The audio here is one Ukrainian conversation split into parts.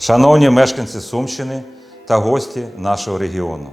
Шановні мешканці Сумщини та гості нашого регіону,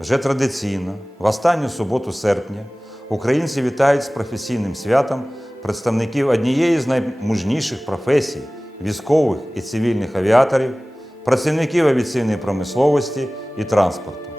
вже традиційно, в останню суботу серпня, українці вітають з професійним святом представників однієї з наймужніших професій військових і цивільних авіаторів, працівників авіаційної промисловості і транспорту.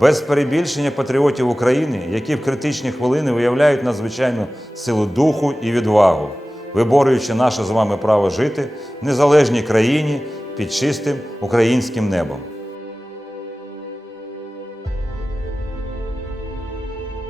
Без перебільшення патріотів України, які в критичні хвилини виявляють надзвичайну силу духу і відвагу, виборюючи наше з вами право жити в незалежній країні під чистим українським небом.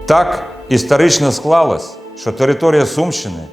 Так історично склалось, що територія Сумщини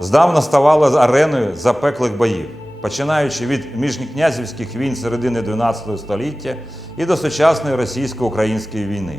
здавна ставала ареною запеклих боїв, починаючи від міжкнязівських війн середини 12 століття і до сучасної російсько-української війни.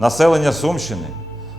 Населення Сумщини,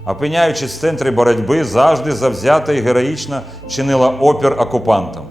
опиняючись в центрі боротьби, завжди завзято і героїчно чинила опір окупантам.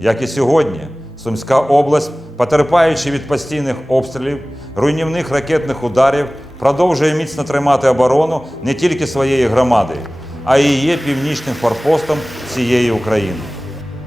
Як і сьогодні, Сумська область, потерпаючи від постійних обстрілів, руйнівних ракетних ударів, продовжує міцно тримати оборону не тільки своєї громади, а й є північним форпостом всієї України.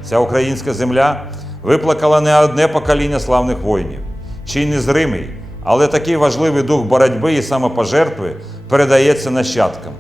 Ця українська земля виплакала не одне покоління славних воїнів, чий незримий, але такий важливий дух боротьби і самопожертви передається нащадкам.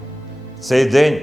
Цей день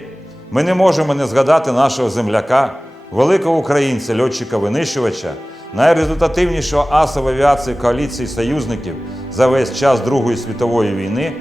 ми не можемо не згадати нашого земляка, великого українця, льотчика-винищувача, найрезультативнішого аса в авіації коаліції союзників за весь час Другої світової війни,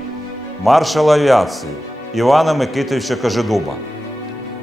маршала авіації Івана Микитовича Кожедуба.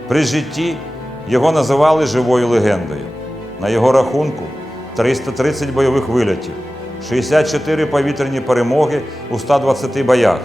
При житті його називали живою легендою. На його рахунку 330 бойових вильотів, 64 повітряні перемоги у 120 боях.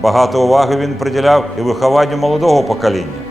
Багато уваги він приділяв і вихованню молодого покоління.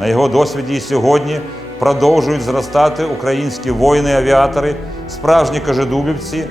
На його досвіді і сьогодні продовжують зростати українські воїни-авіатори, справжні кожедубівці,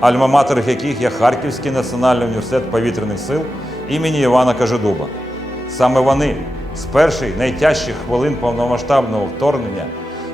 альма-матер яких є Харківський національний університет повітряних сил імені Івана Кожедуба. Саме вони з перших найтяжчих хвилин повномасштабного вторгнення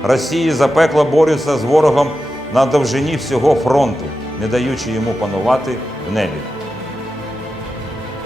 Росії запекло борються з ворогом на довжині всього фронту, не даючи йому панувати в небі.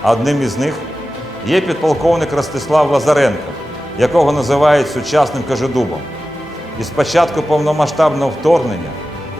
Одним із них є підполковник Ростислав Лазаренко, якого називають сучасним Кожедубом. І з початку повномасштабного вторгнення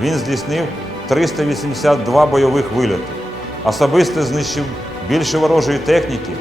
він здійснив 382 бойових вильоти. Особисто знищив більше ворожої техніки,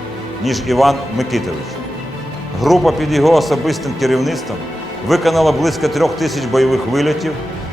ніж Іван Микитович. Група під його особистим керівництвом виконала близько трьох тисяч бойових вильотів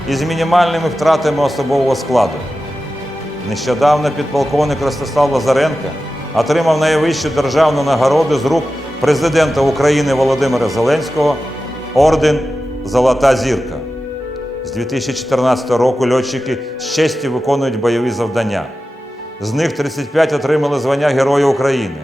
із мінімальними втратами особового складу. Нещодавно підполковник Ростислав Лазаренко отримав найвищу державну нагороду з рук президента України Володимира Зеленського орден Золота зірка. З 2014 року льотчики з честю виконують бойові завдання. З них 35 отримали звання Героя України.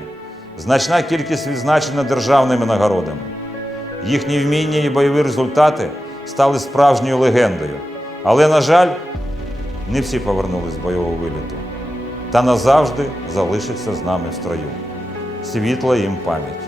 Значна кількість відзначена державними нагородами. Їхні вміння і бойові результати стали справжньою легендою. Але, на жаль, не всі повернулись з бойового виліту. Та назавжди залишаться з нами в строю. Світла їм пам'ять.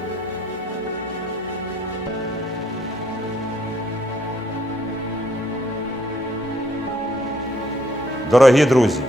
Дорогі друзі,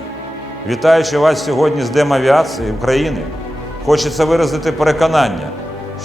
вітаючи вас сьогодні з Днем авіації України, хочеться виразити переконання,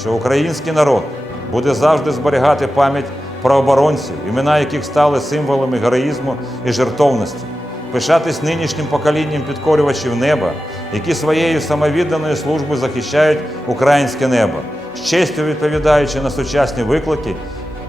що український народ буде завжди зберігати пам'ять про оборонців, імена яких стали символами героїзму і жертовності, пишатись нинішнім поколінням підкорювачів неба, які своєю самовідданою службою захищають українське небо, з честю відповідаючи на сучасні виклики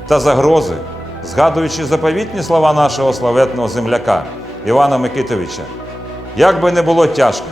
та загрози, згадуючи заповітні слова нашого славетного земляка Івана Микитовича. Як би не було тяжко,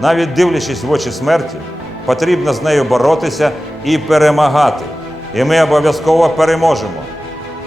навіть дивлячись в очі смерті, потрібно з нею боротися і перемагати. І ми обов'язково переможемо.